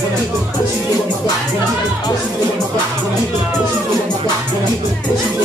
What you do in my back? What you do in my back? What you the in my back? What you do in my back?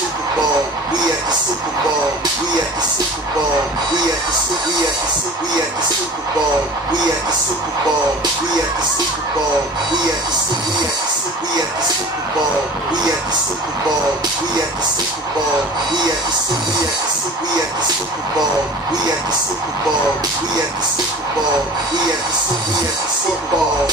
Super Bowl. We at the Super Bowl. We at the Super Bowl. We at the Super. We at the Super. We at the Super Bowl. We at the Super Bowl. We at the Super Bowl. We at the Super. We at the Super. We at the Super Bowl. We at the Super Bowl. We at the Super Bowl. We at the Super. We at the Super. We at the Super Bowl. We at the Super Bowl. We at the Super Bowl. We at the Super. We at the Super Bowl.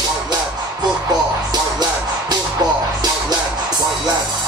White lap. Football. White lap. Football. White lap. White lap.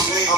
I'm lean.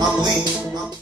I'm lean.